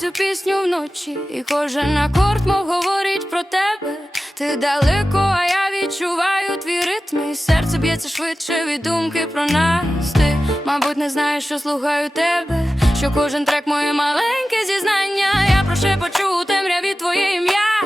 цю пісню вночі, і кожен акорд мов говорить про тебе. Ти далеко, а я відчуваю твій ритм, і серце б'ється швидше від думки про нас. Ти, мабуть, не знаєш, що слухаю тебе. Що кожен трек моє маленьке зізнання. Я прошепочу у темряві твоє ім'я.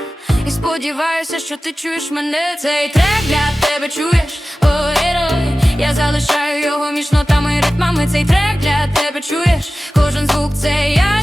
І сподіваюся, що ти чуєш мене. Цей трек для тебе чуєш. Ой-ой, я залишаю його між нотами і ритмами. Цей трек для тебе чуєш. Кожен звук це я,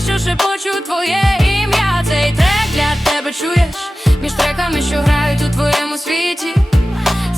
шепочу твоє ім'я. Цей трек для тебе чуєш. Між треками, що грають у твоєму світі.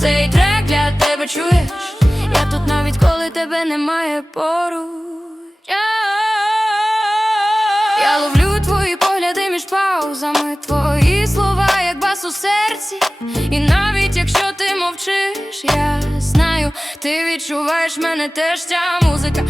Цей трек для тебе чуєш. Я тут навіть коли тебе немає поруч. Я ловлю твої погляди між паузами, твої слова, як бас у серці. І навіть якщо ти мовчиш, я знаю, ти відчуваєш мене теж ця музика,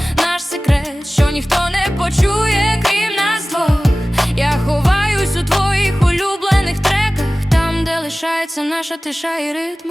лишається наша тиша і ритм.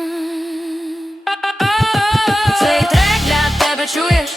Цей трек для тебе чуєш.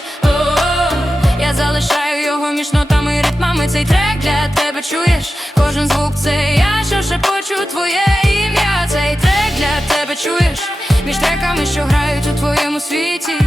Я залишаю його між нотами і ритмами. Цей трек для тебе чуєш. Кожен звук це я, що шепочу твоє ім'я. Цей трек для тебе чуєш. Між треками, що грають у твоєму світі.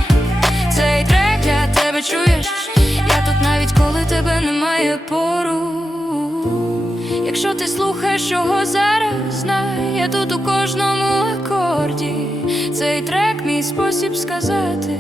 Цей трек для тебе чуєш. Я тут навіть коли тебе немає поруч. Якщо ти слухаєш його зараз, тут у кожному акорді. Цей трек мій спосіб сказати.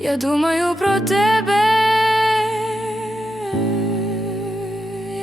Я думаю про тебе.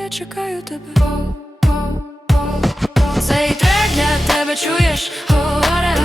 Я чекаю тебе. Цей трек для тебе чуєш. Говоре,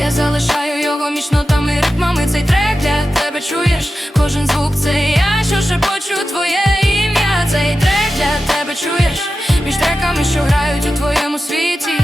я залишаю його між нотами ритмами. Цей трек для тебе чуєш. Кожен звук це я, що шепочу твоє ім'я. Цей трек для тебе чуєш. Між треками, що грають у твоєму світі.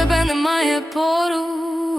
Тебе немає поруч.